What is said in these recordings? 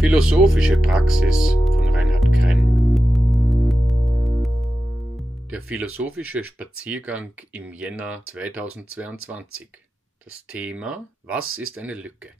Philosophische Praxis von Reinhard Krenn Der philosophische Spaziergang im Jänner 2022 Das Thema Was ist eine Lücke?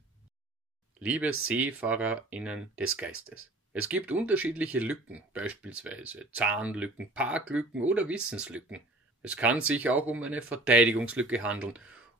Liebe SeefahrerInnen des Geistes es gibt unterschiedliche Lücken, beispielsweise Zahnlücken, Parklücken oder Wissenslücken. Es kann sich auch um eine Verteidigungslücke handeln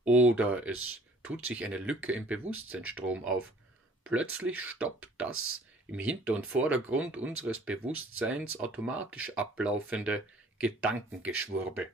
oder es tut sich eine Lücke im Bewusstseinsstrom auf. Plötzlich stoppt das im Hinter- und Vordergrund unseres Bewusstseins automatisch ablaufende Gedankengeschwurbel.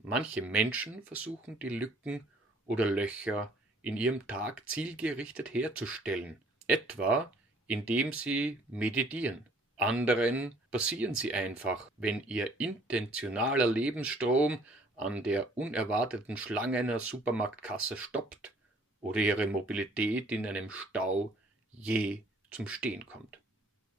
Manche Menschen versuchen die Lücken oder Löcher in ihrem Tag zielgerichtet herzustellen, etwa indem sie meditieren. Anderen passieren sie einfach, wenn ihr intentionaler Lebensstrom an der unerwarteten Schlange einer Supermarktkasse stoppt oder ihre Mobilität in einem Stau je zum Stehen kommt.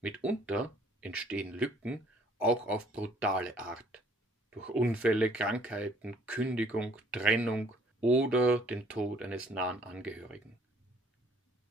Mitunter entstehen Lücken auch auf brutale Art, durch Unfälle, Krankheiten, Kündigung, Trennung oder den Tod eines nahen Angehörigen.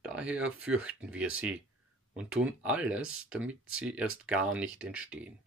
Daher fürchten wir sie und tun alles, damit sie erst gar nicht entstehen.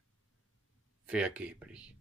Vergeblich.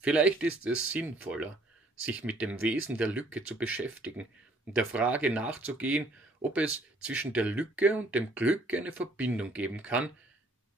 Vielleicht ist es sinnvoller, sich mit dem Wesen der Lücke zu beschäftigen und der Frage nachzugehen, ob es zwischen der Lücke und dem Glück eine Verbindung geben kann,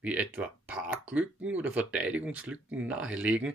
wie etwa Parklücken oder Verteidigungslücken nahelegen,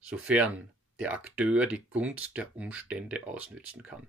sofern der Akteur die Gunst der Umstände ausnützen kann.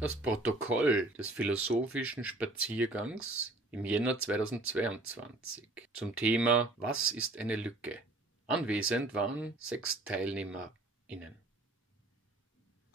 Das Protokoll des philosophischen Spaziergangs im Jänner 2022 zum Thema Was ist eine Lücke? Anwesend waren sechs TeilnehmerInnen.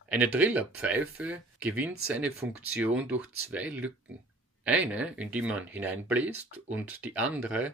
Eine Drillerpfeife gewinnt seine Funktion durch zwei Lücken. Eine, in die man hineinbläst, und die andere,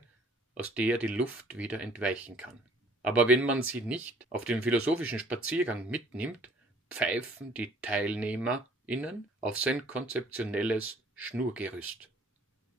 aus der die Luft wieder entweichen kann. Aber wenn man sie nicht auf den philosophischen Spaziergang mitnimmt, pfeifen die Teilnehmer innen auf sein konzeptionelles Schnurgerüst.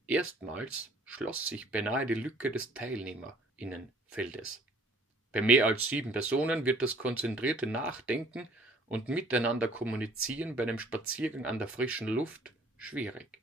Erstmals schloss sich beinahe die Lücke des Teilnehmerinnenfeldes. Bei mehr als sieben Personen wird das konzentrierte Nachdenken und miteinander kommunizieren bei einem Spaziergang an der frischen Luft schwierig.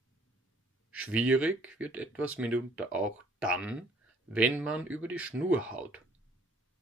Schwierig wird etwas mitunter auch dann, wenn man über die Schnur haut.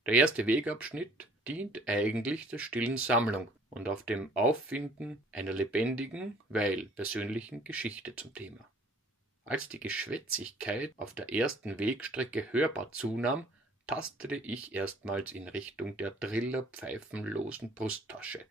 Der erste Wegabschnitt dient eigentlich der stillen Sammlung und auf dem Auffinden einer lebendigen, weil persönlichen Geschichte zum Thema. Als die Geschwätzigkeit auf der ersten Wegstrecke hörbar zunahm, tastete ich erstmals in Richtung der drillerpfeifenlosen Brusttasche.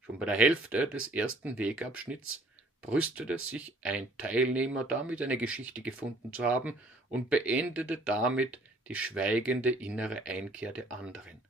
Schon bei der Hälfte des ersten Wegabschnitts brüstete sich ein Teilnehmer damit, eine Geschichte gefunden zu haben und beendete damit die schweigende innere Einkehr der anderen.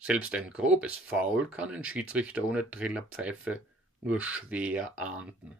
Selbst ein grobes Foul kann ein Schiedsrichter ohne Trillerpfeife nur schwer ahnden.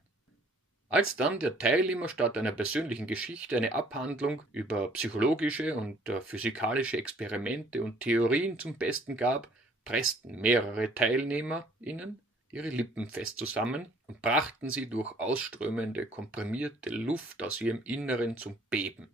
Als dann der Teilnehmer statt einer persönlichen Geschichte eine Abhandlung über psychologische und äh, physikalische Experimente und Theorien zum Besten gab, pressten mehrere TeilnehmerInnen ihre Lippen fest zusammen und brachten sie durch ausströmende, komprimierte Luft aus ihrem Inneren zum Beben.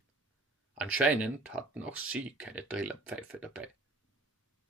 Anscheinend hatten auch sie keine Trillerpfeife dabei.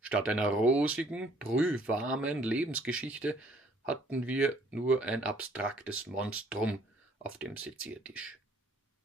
Statt einer rosigen, brühwarmen Lebensgeschichte hatten wir nur ein abstraktes Monstrum auf dem Seziertisch.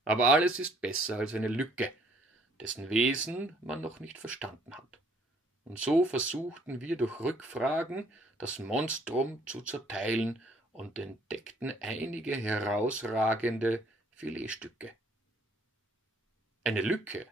Aber alles ist besser als eine Lücke, dessen Wesen man noch nicht verstanden hat. Und so versuchten wir durch Rückfragen das Monstrum zu zerteilen und entdeckten einige herausragende Filetstücke. Eine Lücke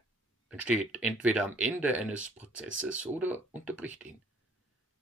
entsteht entweder am Ende eines Prozesses oder unterbricht ihn.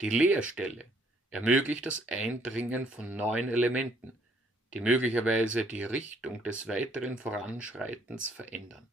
Die Leerstelle ermöglicht das Eindringen von neuen Elementen, die möglicherweise die Richtung des weiteren Voranschreitens verändern.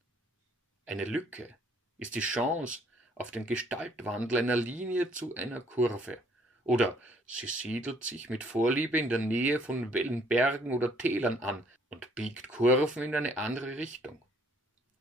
Eine Lücke ist die Chance auf den Gestaltwandel einer Linie zu einer Kurve, oder sie siedelt sich mit Vorliebe in der Nähe von Wellenbergen oder Tälern an und biegt Kurven in eine andere Richtung.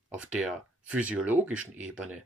Auf der physiologischen Ebene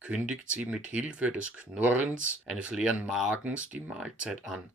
kündigt sie mit Hilfe des Knurrens eines leeren Magens die Mahlzeit an.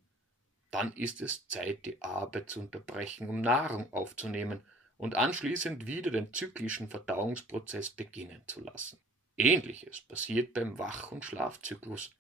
Dann ist es Zeit, die Arbeit zu unterbrechen, um Nahrung aufzunehmen und anschließend wieder den zyklischen Verdauungsprozess beginnen zu lassen. Ähnliches passiert beim Wach- und Schlafzyklus.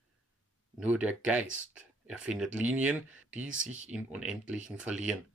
Nur der Geist Er findet Linien, die sich im Unendlichen verlieren,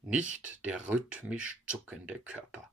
nicht der rhythmisch zuckende Körper.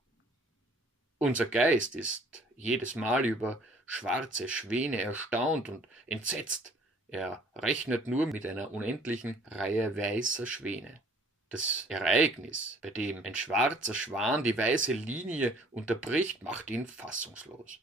Unser Geist ist jedes Mal über schwarze Schwäne erstaunt und entsetzt. Er rechnet nur mit einer unendlichen Reihe weißer Schwäne. Das Ereignis, bei dem ein schwarzer Schwan die weiße Linie unterbricht, macht ihn fassungslos.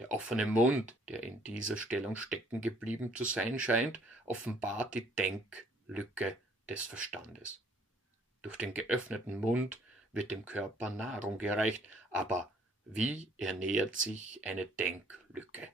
Der offene Mund, der in dieser Stellung stecken geblieben zu sein scheint, offenbart die Denklücke des Verstandes. Durch den geöffneten Mund wird dem Körper Nahrung gereicht, aber wie ernährt sich eine Denklücke?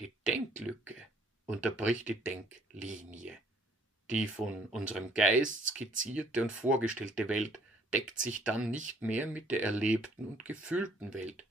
Die Denklücke unterbricht die Denklinie. Die von unserem Geist skizzierte und vorgestellte Welt deckt sich dann nicht mehr mit der erlebten und gefühlten Welt.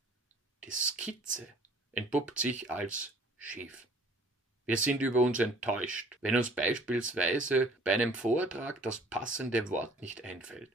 Die Skizze entpuppt sich als schief. Wir sind über uns enttäuscht, wenn uns beispielsweise bei einem Vortrag das passende Wort nicht einfällt.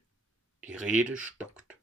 Die Rede stockt.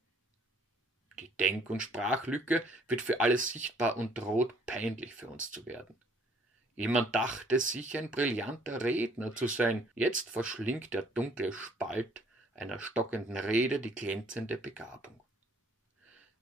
Die Denk- und Sprachlücke wird für alles sichtbar und droht peinlich für uns zu werden. Jemand dachte sich ein brillanter Redner zu sein, jetzt verschlingt der dunkle Spalt einer stockenden Rede die glänzende Begabung.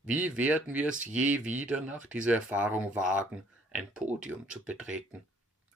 Wie werden wir es je wieder nach dieser Erfahrung wagen, ein Podium zu betreten?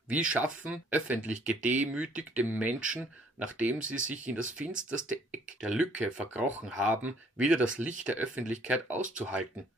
Wie schaffen öffentlich gedemütigte Menschen, nachdem sie sich in das finsterste Eck der Lücke verkrochen haben, wieder das Licht der Öffentlichkeit auszuhalten?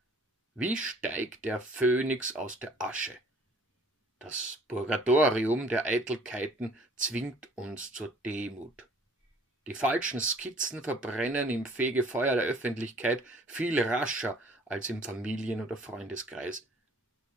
Wie steigt der Phönix aus der Asche? Das Purgatorium der Eitelkeiten zwingt uns zur Demut. Die falschen Skizzen verbrennen im Fegefeuer der Öffentlichkeit viel rascher als im Familien- oder Freundeskreis.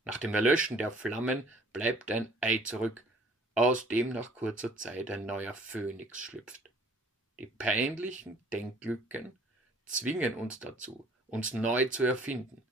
Nach dem Erlöschen der Flammen bleibt ein Ei zurück, aus dem nach kurzer Zeit ein neuer Phönix schlüpft. Die peinlichen Denklücken zwingen uns dazu, uns neu zu erfinden.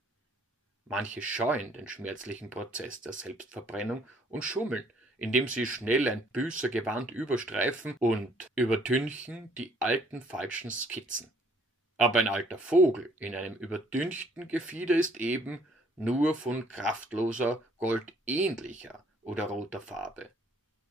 Manche scheuen den schmerzlichen Prozess der Selbstverbrennung und schummeln, indem sie schnell ein Büßergewand überstreifen und übertünchen die alten falschen Skizzen. Aber ein alter Vogel in einem überdünchten Gefieder ist eben nur von kraftloser, goldähnlicher oder roter Farbe,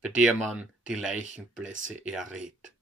bei der man die Leichenblässe errät.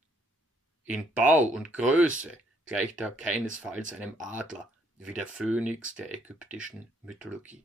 In Bau und Größe gleicht er keinesfalls einem Adler, wie der Phönix der ägyptischen Mythologie.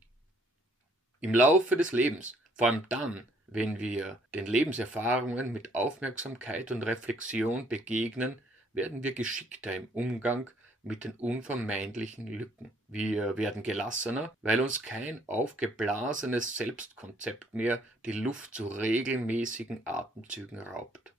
Im Laufe des Lebens, vor allem dann, wenn wir den Lebenserfahrungen mit Aufmerksamkeit und Reflexion begegnen, werden wir geschickter im Umgang mit den unvermeidlichen Lücken. Wir werden gelassener, weil uns kein aufgeblasenes Selbstkonzept mehr die Luft zu regelmäßigen Atemzügen raubt.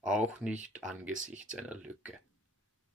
Auch nicht angesichts einer Lücke.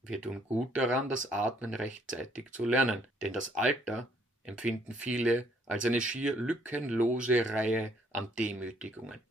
Wir tun gut daran, das Atmen rechtzeitig zu lernen, denn das Alter empfinden viele als eine schier lückenlose Reihe an Demütigungen.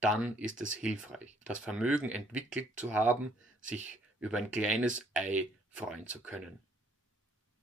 Dann ist es hilfreich, das Vermögen entwickelt zu haben, sich über ein kleines Ei freuen zu können.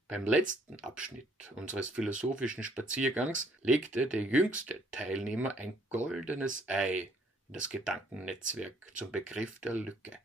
Beim letzten Abschnitt unseres philosophischen Spaziergangs legte der jüngste Teilnehmer ein goldenes Ei in das Gedankennetzwerk zum Begriff der Lücke.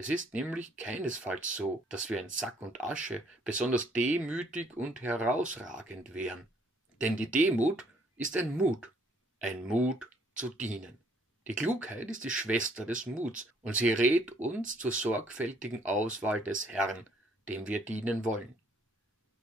Es ist nämlich keinesfalls so, dass wir in Sack und Asche besonders demütig und herausragend wären. Denn die Demut ist ein Mut, ein Mut zu dienen. Die Klugheit ist die Schwester des Muts, und sie rät uns zur sorgfältigen Auswahl des Herrn, dem wir dienen wollen.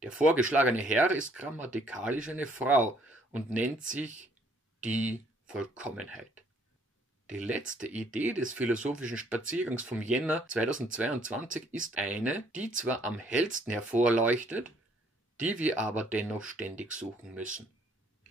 Der vorgeschlagene Herr ist grammatikalisch eine Frau und nennt sich die Vollkommenheit. Die letzte Idee des philosophischen Spaziergangs vom Jänner 2022 ist eine, die zwar am hellsten hervorleuchtet, die wir aber dennoch ständig suchen müssen.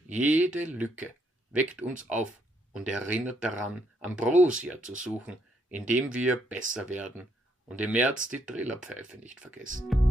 Jede Lücke weckt uns auf und erinnert daran, Ambrosia zu suchen, indem wir besser werden und im März die Trillerpfeife nicht vergessen.